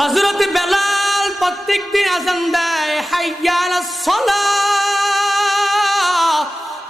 হজরত বেলাল প্রত্যেক দিন আজান দেয় হাইয়াল সলা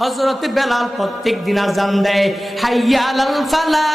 হজরত বেলাল প্রত্যেক দিন আজান দেয় হাইয়াল ফালা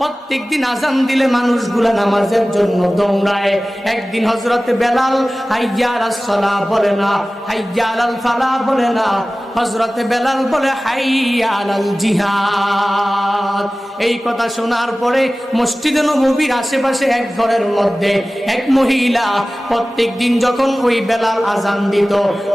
প্রত্যেক দিন আজান দিলে মানুষগুলা নামাজের জন্য দৌড়ায়। একদিন হজরত বেলাল হাইয়ার সলা বলে না। হাইয়াল আল ফালা বলে না। হজরত বেলাল বলে হাইয়াল আল জিহাদ এই কথা শোনার পরে মসজিদে নবীর আশেপাশে এক ঘরের মধ্যে এক মহিলা প্রত্যেক দিন যখন ওই বেলাল আজান দিত,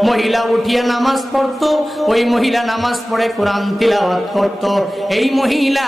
মহিলা উঠিয়া নামাজ পড়তো, ওই মহিলা নামাজ পড়ে কোরআন তিলাওয়াত করতো। এই মহিলা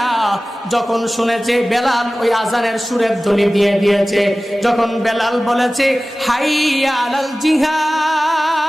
যখন শুনেছে বেলাল ওই আজানের সুরের ধ্বনি দিয়ে দিয়েছে। যখন বেলাল বলেছে হাইয়া আলাল জিহাদ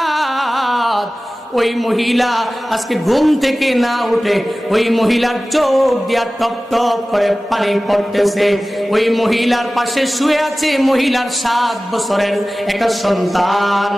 ওই মহিলা আজকে ঘুম থেকে না উঠে ওই মহিলার চোখ দিয়া টপ টপ করে পানি পড়তেছে। ওই মহিলার পাশে শুয়ে আছে মহিলার সাত বছরের একটা সন্তান।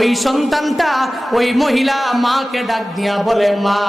ওই সন্তানটা ওই মহিলা মাকে ডাক দিয়া বলে, মা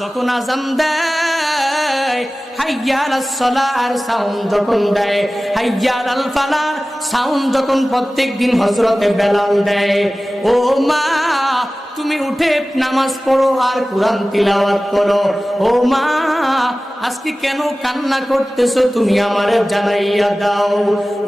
যখন আজান দেয়, হাইয়াল সলার সাউন্ড যখন দেয়, হাইয়াল আল ফালার সাউন্ড যখন প্রত্যেক দিন হজরতে বেলাল দেয়, ও মা, তুমি উঠে নামাজ পড়ো আর কোরআন তিলাওয়াত করো, ও মা, আজকে কেন কান্না করতেছো তুমি আমারে জানাইয়া দাও,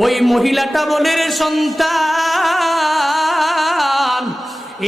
ওই মহিলাটা বলে রে সন্তান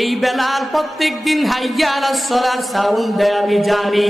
এই বেলাল প্রত্যেক দিন হাইয়াল সলার সাউন্ড দেয়, আমি জানি।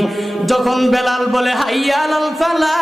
যখন বেলাল বলে হাইয়াল ফালা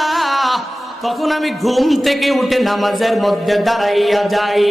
তখন আমি ঘুম থেকে উঠে নামাজের মধ্যে দাঁড়াইয়া যাই।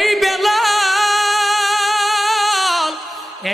এই বেলাল,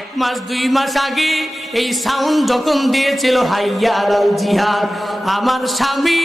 এক মাস, দুই মাস আগে এই সাউন্ড যখন দিয়েছিল হাইয়াল জিহাদ, আমার স্বামী,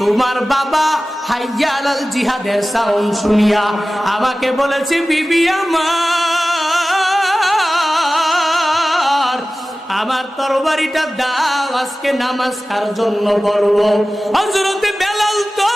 তোমার বাবা হাইয়াল জিহাদের সাউন্ড শুনিয়া আমাকে বলেছে, বিবি আমার আমার তরবারিটা দাও, আজকে নামাজ কার জন্য পড়ব? হজরতে বেলাল তো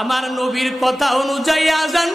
আমার নবীর কথা অনুযায়ী আজান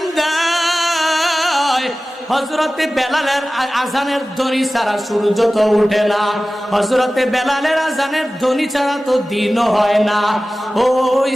হজরতে বেলালের আজানের ধ্বনি ছাড়া সূর্য তো উঠে না। হজরতে বেলালের আজানের ধ্বনি ছাড়া তো দিনও হয় না। ও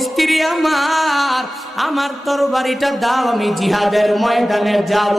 স্ত্রী আমার আমার তরবারিটা দাও, আমি জিহাদের ময়দানে যাব।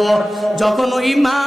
যখন ওই মা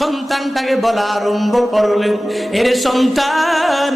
সন্তানটাকে বলা আরম্ভ করলেন এর সন্তান,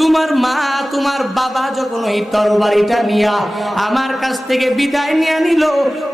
তোমার মা, তোমার বাবা যখন ওই তরবারিটা নিয়া আমার কাছ থেকে বিদায় নিয়ে নিল,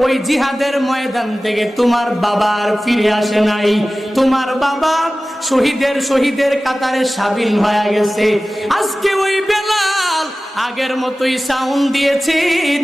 ওই জিহাদের ময়দান থেকে তোমার বাবা আর ফিরে আসে নাই। তোমার বাবা শহীদের শহীদের কাতারে সাবিল হয়ে গেছে। আজকে ওই বেলাল আগের মতোই সাউন্ড দিয়েছেন।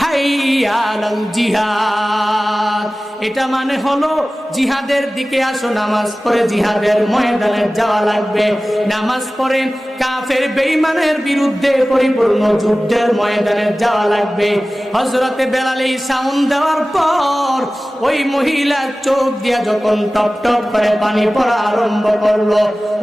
হাইয়াল জিহাদ। এটা মানে হলো জিহাদের দিকে আসো, নামাজ পড়ে জিহাদের ময়দানে যাওয়া লাগবে। নামাজ পড়ে কাফের বেঈমানের বিরুদ্ধে পরিপূর্ণ যুদ্ধের ময়দানে যাওয়া লাগবে। হজরতে বেলালে সাউন্ড দেওয়ার পর ওই মহিলা চোখ দিয়া যখন টপ টপ করে পানি পড়া আরম্ভ করল,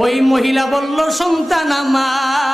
ওই মহিলা বলল, সন্তান আমার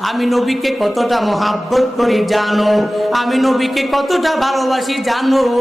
আমি নবীকে কতটা মহাব্বত করি জানো? আমি নবীকে কতটা ভালোবাসি জানো?